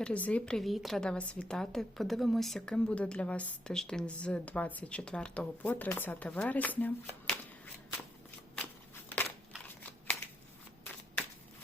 Терези, привіт, рада вас вітати. Подивимось, яким буде для вас тиждень з 24 по 30 вересня.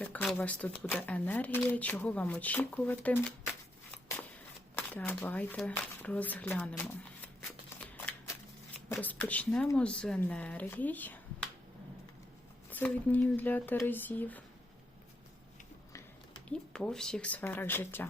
Яка у вас тут буде енергія? Чого вам очікувати? Давайте розглянемо. Розпочнемо з енергій цих днів для Терезів і по всіх сферах життя.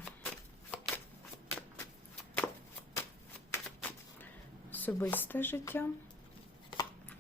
Особисте життя,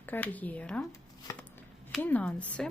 кар'єра, фінанси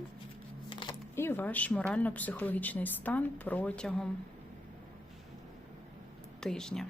і ваш морально-психологічний стан протягом тижня.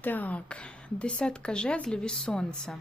Так, десятка жезлів і сонце.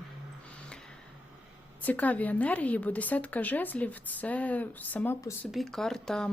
Цікаві енергії, бо десятка жезлів це сама по собі карта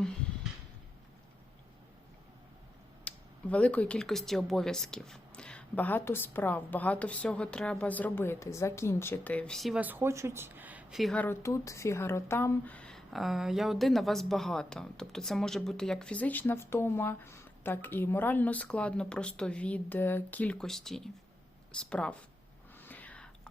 великої кількості обов'язків. Багато справ, багато всього треба зробити, закінчити. Всі вас хочуть, фігаро тут, фігаро там. Е, Я один, а вас багато. Тобто це може бути як фізична втома, так і морально складно, просто від е, кількості справ.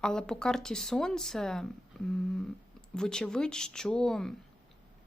Але по карті Сонце, вочевидь, що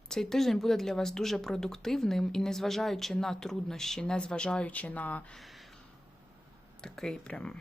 цей тиждень буде для вас дуже продуктивним і незважаючи на труднощі, незважаючи на такий прям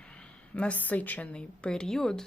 насичений період,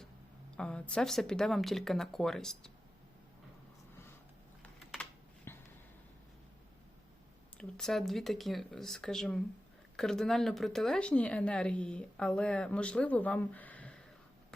це все піде вам тільки на користь. Це дві такі, скажімо, кардинально протилежні енергії, але можливо вам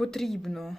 потрібно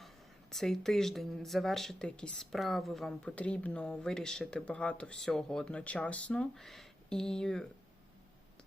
цей тиждень завершити якісь справи, вам потрібно вирішити багато всього одночасно. І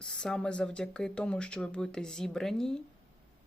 саме завдяки тому, що ви будете зібрані,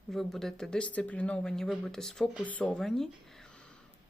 ви будете дисципліновані, ви будете сфокусовані,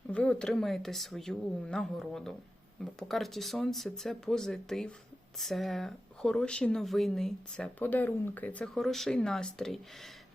ви отримаєте свою нагороду. Бо по карті Сонце це позитив, це хороші новини, це подарунки, це хороший настрій,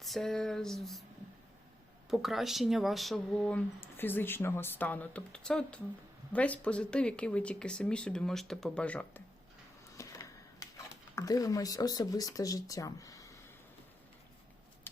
це покращення вашого фізичного стану. Тобто це от весь позитив, який ви тільки самі собі можете побажати. Дивимось особисте життя.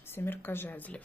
Семірка жезлів.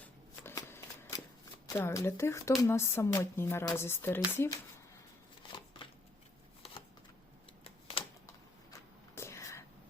Так, для тих, хто в нас самотній наразі з Терезів.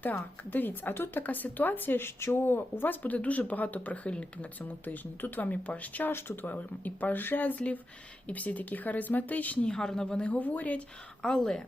Так, дивіться, а тут така ситуація, що у вас буде дуже багато прихильників на цьому тижні. Тут вам і паж чаш, тут вам і паж жезлів, і всі такі харизматичні, гарно вони говорять. Але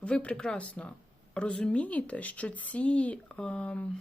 ви прекрасно розумієте, що ці, ем,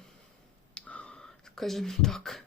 скажімо так,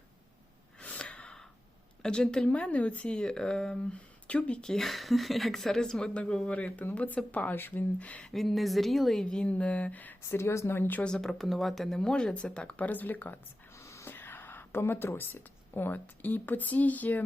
джентльмени, оці ем, тюбіки, як зараз модно говорити, ну бо це паж, він, він не зрілий, він е, серйозного нічого запропонувати не може, це так, порозвлікатися, поматросять. От. І по цій е,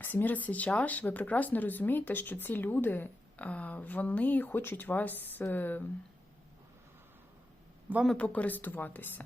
семірці чаш ви прекрасно розумієте, що ці люди, е, вони хочуть вас вами покористуватися.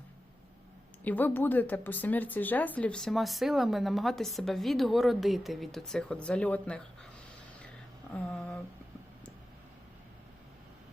І ви будете по семірці жезлів всіма силами намагатись себе відгородити від оцих от зальотних, е,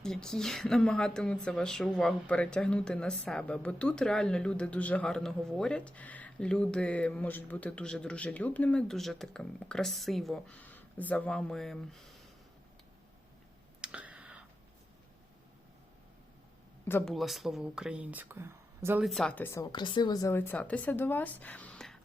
які намагатимуться вашу увагу перетягнути на себе. Бо тут реально люди дуже гарно говорять, люди можуть бути дуже дружелюбними, дуже таким красиво за вами. Забула слово українською. Залицятися, красиво залицятися до вас.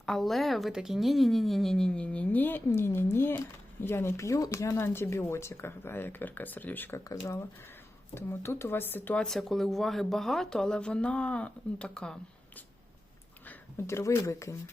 Але ви такі ні-ні-ні-ні-ні-ні-ні-ні, ні-ні-ні, я не п'ю, я на антибіотиках, да, як Вірка Сердючка казала. Тому тут у вас ситуація, коли уваги багато, але вона ну, така. Одірви викинь.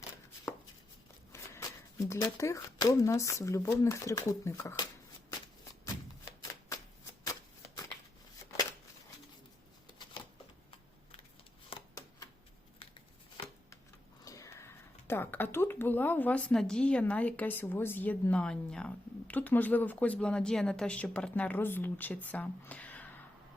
Для тих, хто в нас в любовних трикутниках. Так, а тут була у вас надія на якесь воз'єднання. Тут, можливо, в когось була надія на те, що партнер розлучиться.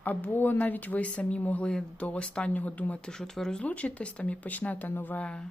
Або навіть ви самі могли до останнього думати, що ви розлучитесь там і почнете нове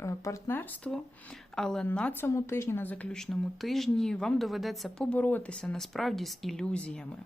е, партнерство. Але на цьому тижні, на заключному тижні, вам доведеться поборотися насправді з ілюзіями,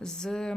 з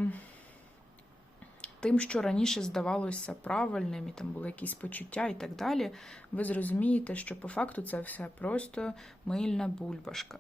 тим, що раніше здавалося правильним, і там були якісь почуття і так далі, ви зрозумієте, що по факту це все просто мильна бульбашка.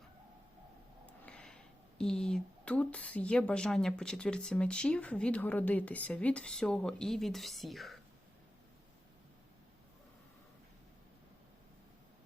І тут є бажання по четвірці мечів відгородитися від всього і від всіх.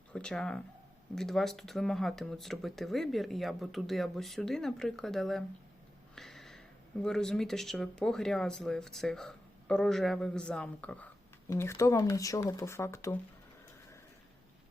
Хоча від вас тут вимагатимуть зробити вибір і або туди, або сюди, наприклад, але ви розумієте, що ви погрязли в цих рожевих замках. І ніхто вам нічого по факту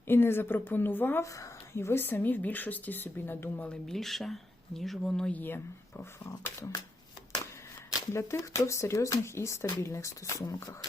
і не запропонував, і ви самі в більшості собі надумали більше, ніж воно є по факту. Для тих, хто в серйозних і стабільних стосунках.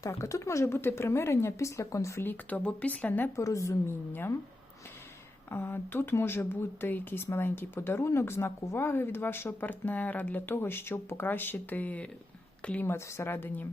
Так, а тут може бути примирення після конфлікту або після непорозуміння. Тут може бути якийсь маленький подарунок, знак уваги від вашого партнера для того, щоб покращити клімат всередині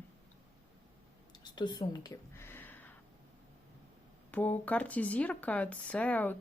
стосунків. По карті зірка це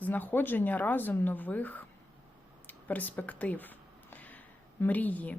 знаходження разом нових перспектив, мрії,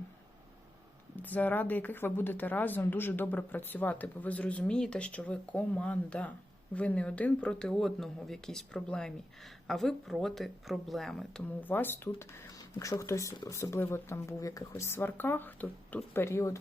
заради яких ви будете разом дуже добре працювати, бо ви зрозумієте, що ви команда. Ви не один проти одного в якійсь проблемі, а ви проти проблеми. Тому у вас тут, якщо хтось особливо там був в якихось сварках, то тут період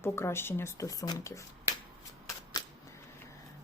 покращення стосунків.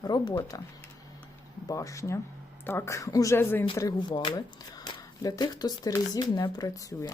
Робота. Башня. Так, уже заінтригували. Для тих, хто з Терезів не працює.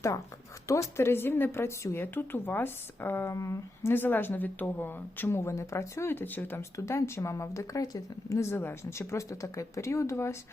Так, хто з Терезів не працює? Тут у вас, ем, незалежно від того, чому ви не працюєте, чи ви там студент, чи мама в декреті, незалежно, чи просто такий період у вас.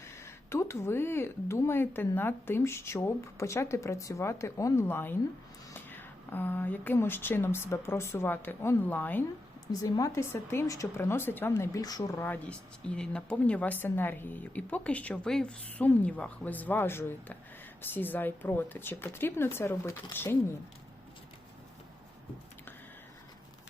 Тут ви думаєте над тим, щоб почати працювати онлайн, е, якимось чином себе просувати онлайн і займатися тим, що приносить вам найбільшу радість і наповнює вас енергією. І поки що ви в сумнівах, ви зважуєте всі за і проти, чи потрібно це робити, чи ні.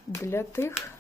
Для тих,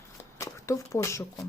хто в пошуку.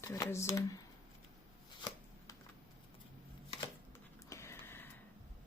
Терези.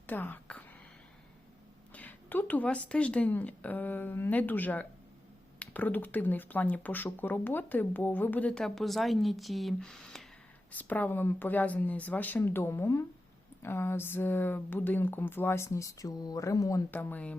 Так. Тут у вас тиждень е, не дуже продуктивний в плані пошуку роботи, бо ви будете або зайняті справами пов'язані з вашим домом, з будинком, власністю, ремонтами,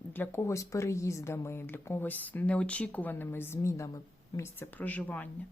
для когось переїздами, для когось неочікуваними змінами місця проживання.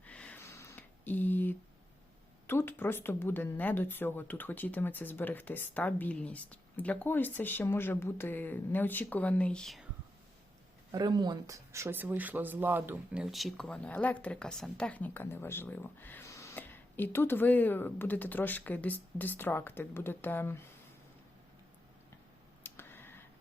І тут просто буде не до цього, тут хотітиметься зберегти стабільність. Для когось це ще може бути неочікуваний ремонт, щось вийшло з ладу, неочікувано, електрика, сантехніка, неважливо. І тут ви будете трошки distracted, будете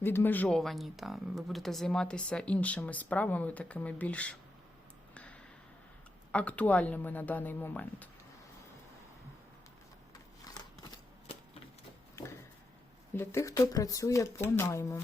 відмежовані. Та? Ви будете займатися іншими справами, такими більш актуальними на даний момент. Для тих, хто працює по найму.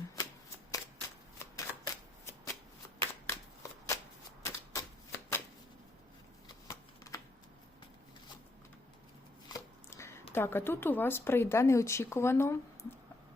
Так, а тут у вас прийде неочікувано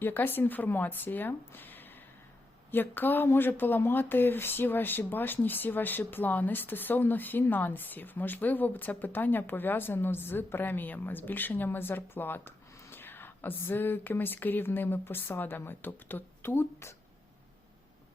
якась інформація, яка може поламати всі ваші башні, всі ваші плани стосовно фінансів. Можливо, це питання пов'язано з преміями, збільшеннями зарплат, з якимись керівними посадами. Тобто тут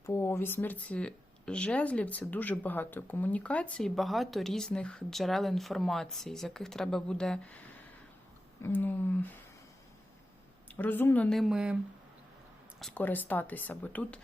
по вісьмірці жезлів це дуже багато комунікацій, багато різних джерел інформації, з яких треба буде ну, розумно ними скористатися, бо тут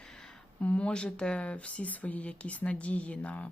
можете всі свої якісь надії на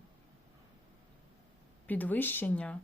підвищення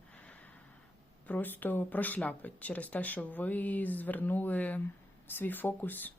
просто прошляпить через те, що ви звернули свій фокус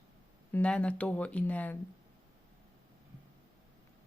не на того і не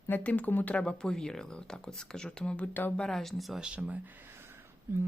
не тим, кому треба повірили, отак от скажу. Тому будьте обережні з вашими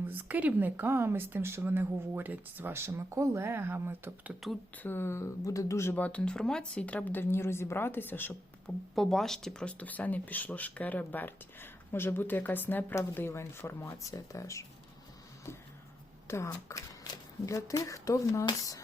з керівниками, з тим, що вони говорять, з вашими колегами. Тобто тут е, буде дуже багато інформації, і треба буде в ній розібратися, щоб по- башті просто все не пішло шкереберть. Може бути якась неправдива інформація теж. Так, для тих, хто в нас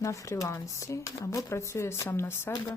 на фрілансі або працює сам на себе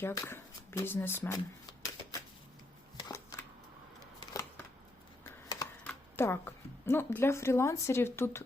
як бізнесмен. Так, ну для фрілансерів тут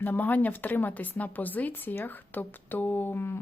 намагання втриматись на позиціях, тобто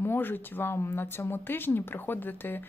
можуть вам на цьому тижні приходити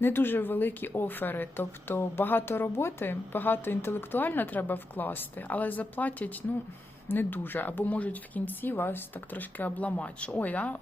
не дуже великі офери, тобто багато роботи, багато інтелектуально треба вкласти, але заплатять ну, не дуже, або можуть в кінці вас так трошки обламати. що Ой, да,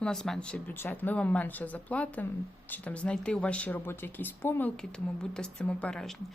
у нас менший бюджет, ми вам менше заплатимо, чи там знайти у вашій роботі якісь помилки, тому будьте з цим обережні.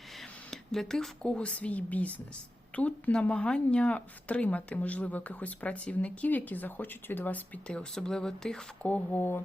Для тих, в кого свій бізнес. Тут намагання втримати, можливо, якихось працівників, які захочуть від вас піти, особливо тих, в кого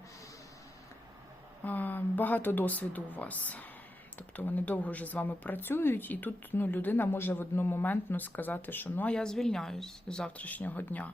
багато досвіду у вас. Тобто вони довго вже з вами працюють, і тут ну, людина може в одномоментно сказати, що ну а я звільняюсь з завтрашнього дня.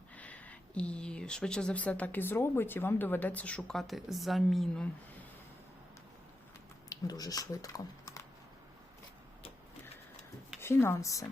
І швидше за все так і зробить, і вам доведеться шукати заміну. Дуже швидко. Фінанси.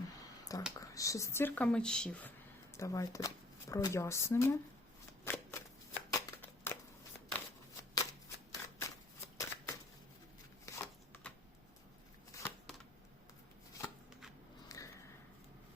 Так, шестірка мечів. Давайте прояснимо.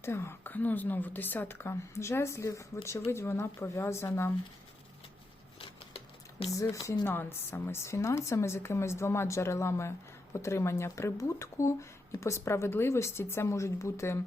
Так, ну знову десятка жезлів. Вочевидь, вона пов'язана з фінансами. З фінансами, з якимись двома джерелами отримання прибутку. І по справедливості це можуть бути,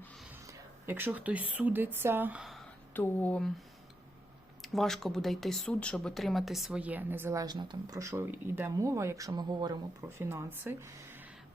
якщо хтось судиться, то важко буде йти суд, щоб отримати своє, незалежно там про що йде мова, якщо ми говоримо про фінанси,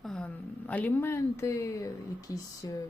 Е, аліменти, якісь е,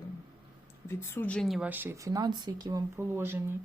відсуджені ваші фінанси, які вам положені.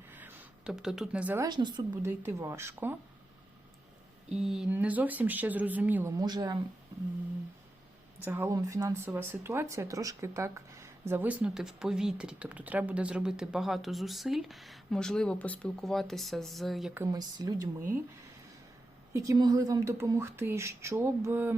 Тобто тут незалежно суд буде йти важко. І не зовсім ще зрозуміло, може загалом фінансова ситуація трошки так зависнути в повітрі. Тобто треба буде зробити багато зусиль, можливо, поспілкуватися з якимись людьми, які могли вам допомогти, щоб е,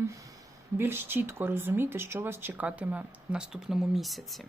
більш чітко розуміти, що вас чекатиме в наступному місяці.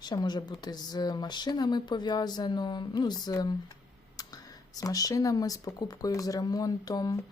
Ще може бути з машинами пов'язано, ну, з, з машинами, з покупкою, з ремонтом,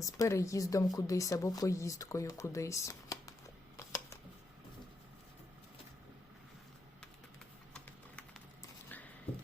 з переїздом кудись або поїздкою кудись.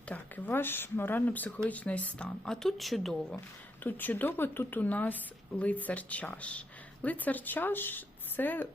Так, і ваш морально-психологічний стан. А тут чудово. Тут чудово, тут у нас лицар чаш. Лицар чаш це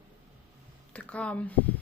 така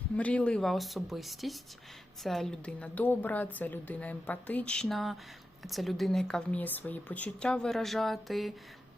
мрійлива особистість. Це людина добра, це людина емпатична, це людина, яка вміє свої почуття виражати,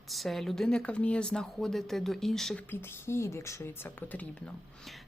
це людина, яка вміє знаходити до інших підхід, якщо їй це потрібно.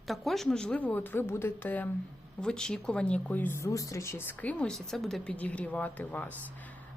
Також, можливо, от ви будете в очікуванні якоїсь зустрічі з кимось, і це буде підігрівати вас,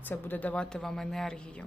це буде давати вам енергію.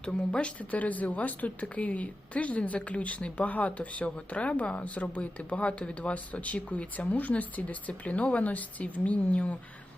Тому бачите, Терези, у вас тут такий тиждень заключний, багато всього треба зробити, багато від вас очікується мужності, дисциплінованості, вмінню,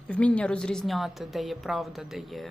вміння розрізняти, де є правда, де є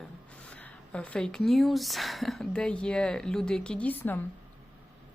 фейк ньюз, де є люди, які дійсно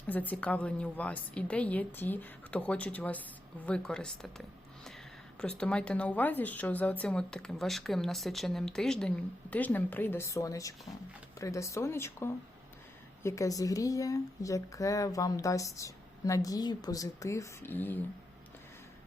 зацікавлені у вас, і де є ті, хто хочуть вас використати. Просто майте на увазі, що за цим таким важким насиченим тиждень, тижнем прийде сонечко. Прийде сонечко, яке зігріє, яке вам дасть надію, позитив, і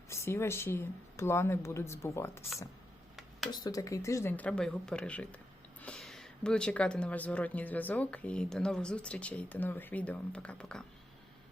всі ваші плани будуть збуватися. Просто такий тиждень треба його пережити. Буду чекати на ваш зворотній зв'язок і до нових зустрічей, до нових відео. Пока-пока.